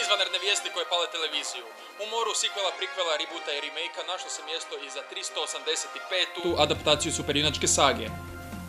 Izvanredne vijesti koje pale televiziju. U moru sikvela, prikvela, rebuta i remakea našlo se mjesto i za 385. adaptaciju superjunačke sage.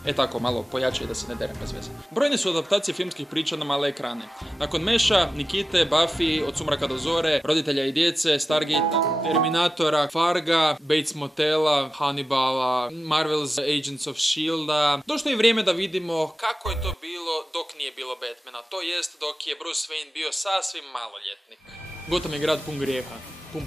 E tako, malo pojačaj da se ne derem bez veze. Brojne su adaptacije filmskih priča na male ekrane. Nakon Meša, Nikite, Buffy, Od sumraka do zore, Roditelja i djece, Stargate, Terminatora, Farga, Bates Motela, Hannibala, Marvel's Agents of S.H.I.E.L.D.-a. Došlo je vrijeme da vidimo kako je to bilo dok nije bilo Batmana. To jest dok je Bruce Wayne bio sasvim maloljetnik. Gotham je grad pun grijeha, pun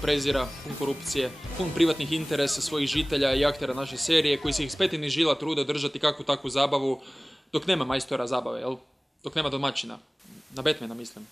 prezira, pun korupcije, pun privatnih interesa svojih žitelja i aktera naše serije koji se ih s petinih žila trude održati kakvu takvu zabavu dok nema majstora zabave, jel? Dok nema domaćina. Na Batmana mislim.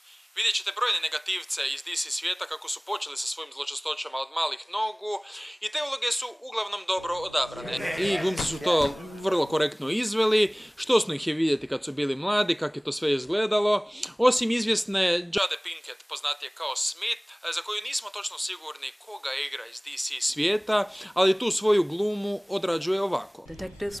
Vidjet ćete brojne negativce iz DC svijeta kako su počeli sa svojim zločestoćama od malih nogu i te uloge su uglavnom dobro odabrane. I glumci su to vrlo korektno izveli, što smo ih je vidjeti kad su bili mladi, kako je to sve izgledalo, osim izvjesne Jade Pinkett, poznatije kao Smith, za koju nismo točno sigurni koga igra iz DC svijeta, ali tu svoju glumu odrađuje ovako. Detectives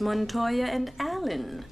Montoya and Allen.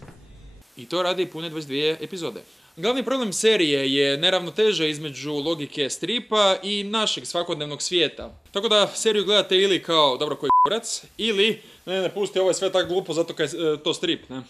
I to radi pune 22 epizode. Glavni problem serije je neravnoteža između logike stripa i našeg svakodnevnog svijeta. Tako da seriju gledate ili kao dobro koji kurac, ili ne, ne, pusti, ovo je sve tako glupo zato kaj je to strip, ne.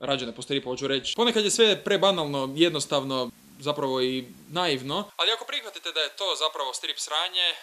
Rađe ne po stripu, hoću reći. Ponekad je sve prebanalno, jednostavno, zapravo i naivno, ali ako prihvatite da je to zapravo strip sranje,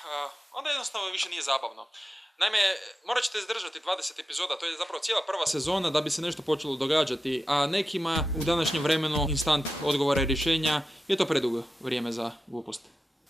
onda jednostavno više nije zabavno. Naime, morat ćete izdržati 20 epizoda, to je zapravo cijela prva sezona da bi se nešto počelo događati, a nekima u današnjem vremenu instant odgovora i rješenja je to predugo vrijeme za glupost.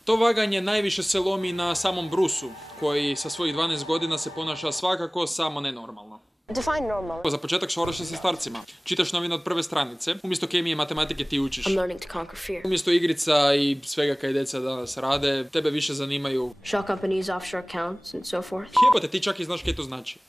To vaganje najviše se lomi na samom Brusu, koji sa svojih 12 godina se ponaša svakako samo nenormalno. Define normal. Za početak šoraš se sa starcima. Čitaš novine od prve stranice, umjesto kemije i matematike ti učiš. I'm learning to conquer fear. Umjesto igrica i svega kaj djeca danas rade, tebe više zanimaju Shell companies, offshore accounts, and so forth. Jebote, ti čak i znaš kaj to znači.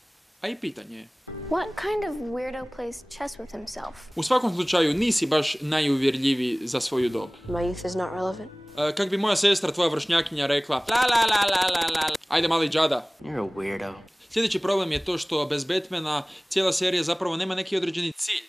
A i pitanje je. What kind of weirdo plays chess with himself? U svakom slučaju nisi baš najuvjerljiviji za svoju dob. My youth is not relevant. E, kak bi moja sestra, tvoja vršnjakinja, rekla la la la la la la la. Ajde mali džada. You're a weirdo. Sljedeći problem je to što bez Batmana cijela serija zapravo nema neki određeni cilj.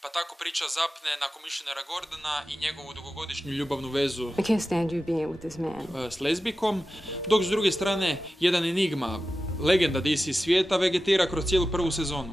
Pa tako priča zapne na komisionera Gordona i njegovu dugogodišnju ljubavnu vezu I can't stand you being with this man. e, s lezbikom, dok s druge strane jedan enigma, legenda DC svijeta, vegetira kroz cijelu prvu sezonu.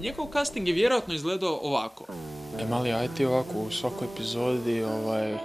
Njegov casting je vjerojatno izgledao ovako. E, mali, aj ti ovako u svakoj epizodi ovaj,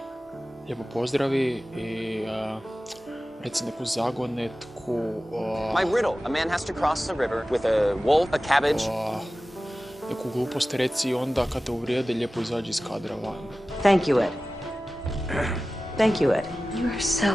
lijepo pozdravi i a, neku zagonetku, a, My riddle. A man has to cross the river with a wolf, a cabbage. neku glupost reci i onda kad te uvrijede lijepo izađi iz kadra van. Thank you, Ed. Thank you, Ed. You are so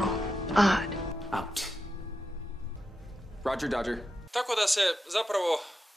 odd. Out. Roger Dodger. Tako da se zapravo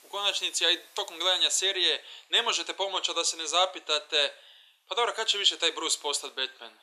u konačnici, a i tokom gledanja serije, ne možete pomoći da se ne zapitate pa dobro, kad će više taj Bruce postati Batman?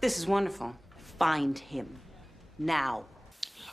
This is wonderful. Find him. Now.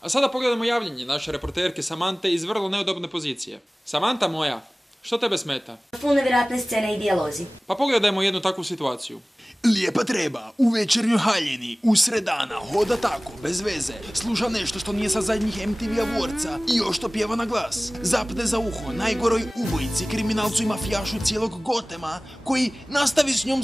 A sada pogledamo javljanje naše reporterke Samante iz vrlo neudobne pozicije. Samanta moja, što tebe smeta? Full nevjerojatne scene i dijalozi. Pa pogledajmo jednu takvu situaciju. Lijepa treba, u večernjoj haljini, usred dana, hoda tako, bez veze, sluša nešto što nije sa zadnjih MTV Awardsa i još to pjeva na glas. Zapne za uho najgoroj ubojici, kriminalcu i mafijašu cijelog Gotema, koji nastavi s njom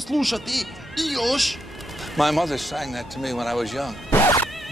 slušati i još... My mother sang that to me when I was young.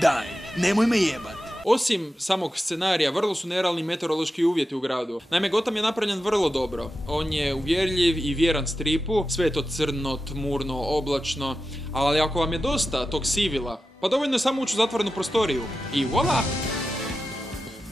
Daj, nemoj me jebat. Osim samog scenarija, vrlo su nerealni meteorološki uvjeti u gradu. Naime, Gotham je napravljen vrlo dobro. On je uvjerljiv i vjeran stripu, sve je to crno, tmurno, oblačno, ali ako vam je dosta tog sivila, pa dovoljno je samo ući u zatvorenu prostoriju. I voila!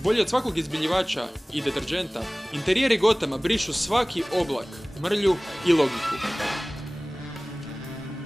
Bolje od svakog izbiljivača i deterđenta, interijeri Gothama brišu svaki oblak, mrlju i logiku.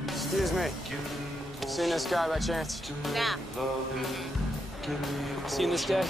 Excuse me. Seen this guy by chance? Nah. Seen this guy?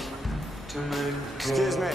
Excuse me.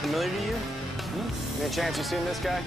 Familiar to you? Hmm? Any chance you seen this guy?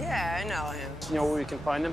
Yeah, I know him. You know where we can find him?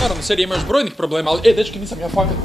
Naravno, serija ima još brojnih problema, ali e, dečki, nisam ja fakat...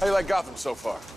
How you like Gotham so far?